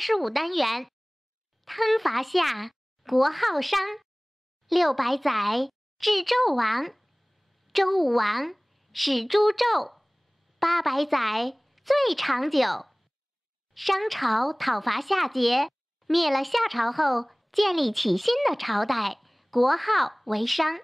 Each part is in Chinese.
十五单元，吞伐夏，国号商，六百载，至纣王。周武王始诛纣，八百载，最长久。商朝讨伐夏桀，灭了夏朝后，建立起新的朝代，国号为商。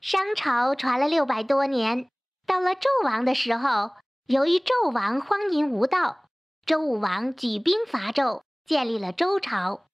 商朝传了六百多年，到了纣王的时候，由于纣王荒淫无道，周武王举兵伐纣，建立了周朝。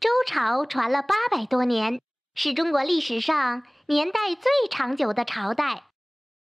周朝传了八百多年，是中国历史上年代最长久的朝代。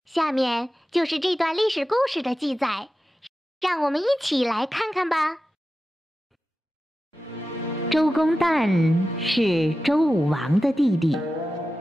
下面就是这段历史故事的记载，让我们一起来看看吧。周公旦是周武王的弟弟。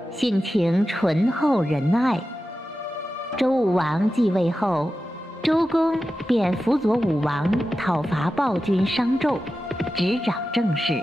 性情醇厚仁爱。周武王继位后，周公便辅佐武王讨伐暴君商纣，执掌政事。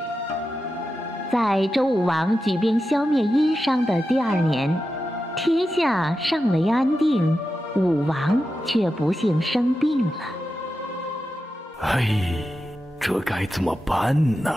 在周武王举兵消灭殷商的第二年，天下尚未安定，武王却不幸生病了。哎，这该怎么办呢？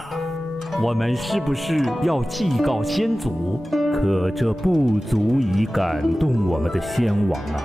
我们是不是要祭告先祖？可这不足以感动我们的先王啊！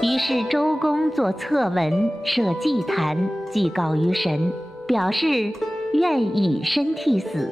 于是周公作策文，设祭坛，祭告于神，表示愿以身替死。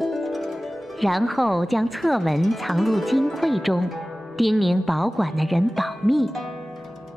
然后将策文藏入金匮中，叮咛保管的人保密。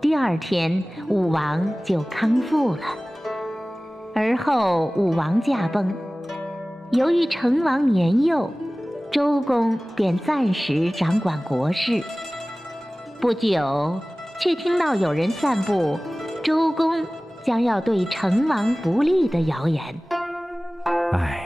第二天，武王就康复了。而后武王驾崩，由于成王年幼。周公便暂时掌管国事。不久，却听到有人散布周公将要对成王不利的谣言。唉，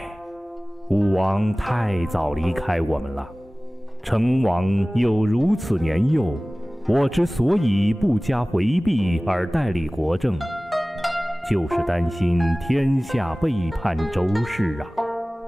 武王太早离开我们了，成王又如此年幼，我之所以不加回避而代理国政，就是担心天下背叛周氏啊。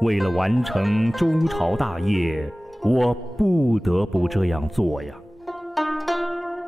为了完成周朝大业，我不得不这样做呀。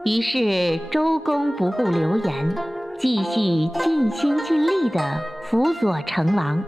于是周公不顾流言，继续尽心尽力地辅佐成王，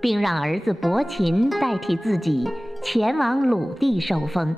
并让儿子伯禽代替自己前往鲁地受封。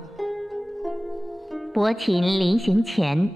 伯禽临行前，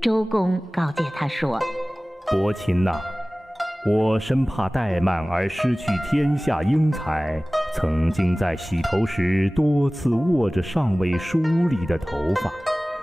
周公告诫他说：“伯禽呐。”我生怕怠慢而失去天下英才，曾经在洗头时多次握着尚未梳理的头发，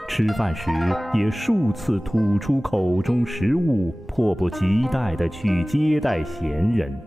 吃饭时也数次吐出口中食物，迫不及待地去接待闲人。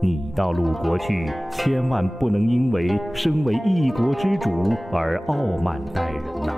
你到鲁国去，千万不能因为身为一国之主而傲慢待人呐。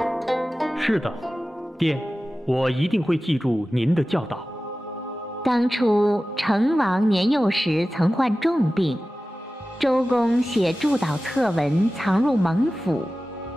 是的，爹，我一定会记住您的教导。当初成王年幼时曾患重病，周公写祝祷策文藏入蒙府，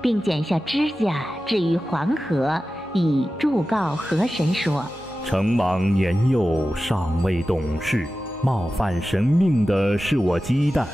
并剪下指甲置于黄河，以祝告河神说：“成王年幼尚未懂事，冒犯神命的是我姬旦，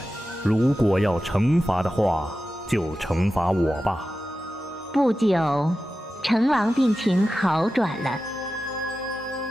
如果要惩罚的话，就惩罚我吧。”不久，成王病情好转了。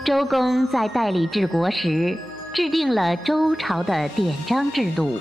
周公在代理治国时，制定了周朝的典章制度，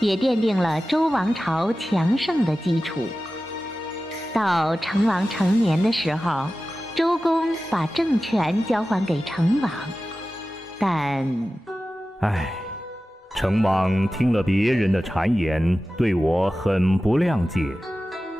也奠定了周王朝强盛的基础。到成王成年的时候，周公把政权交还给成王，但，唉，成王听了别人的谗言，对我很不谅解，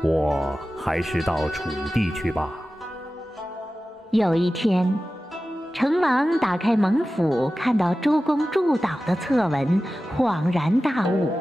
我还是到楚地去吧。有一天。成王打开蒙府，看到周公祝祷的策文，恍然大悟，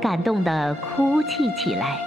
感动得哭泣起来。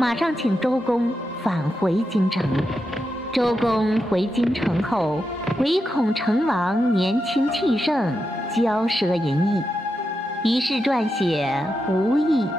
马上请周公返回京城。周公回京城后，唯恐成王年轻气盛，骄奢淫逸，于是撰写《无义》《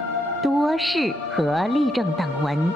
多事》和《立政》等文，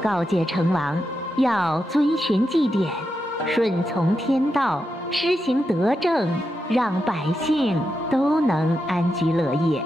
告诫成王要遵循祭典。顺从天道，施行德政，让百姓都能安居乐业。